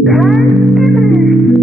Yes, it is.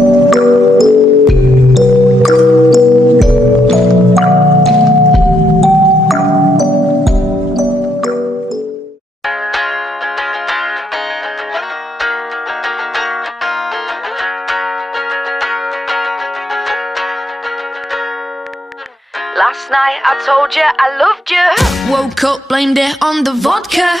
Last night I told you I loved you. Woke up, blamed it on the vodka.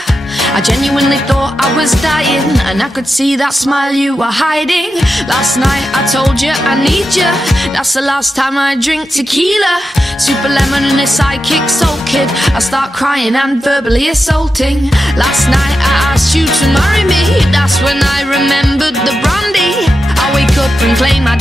I genuinely thought I was dying, and I could see that smile you were hiding. Last night I told you I need you. That's the last time I drink tequila. Super lemon and a sidekick soul kid. I start crying and verbally assaulting. Last night I asked you to marry me. That's when I remembered the brandy. I wake up and claim I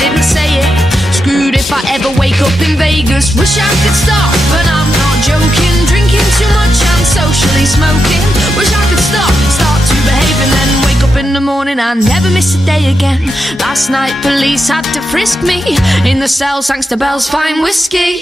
Vegas. Wish I could stop, but I'm not joking. Drinking too much and socially smoking. Wish I could stop, start to behave, and then wake up in the morning and never miss a day again. Last night, police had to frisk me in the cell thanks to Bell's fine whiskey.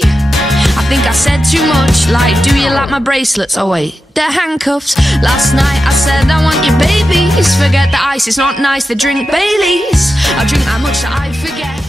I think I said too much, like, do you like my bracelets? Oh, wait, they're handcuffs. Last night I said, I want your babies. Forget the ice, it's not nice to drink Baileys. I drink that much that I forget.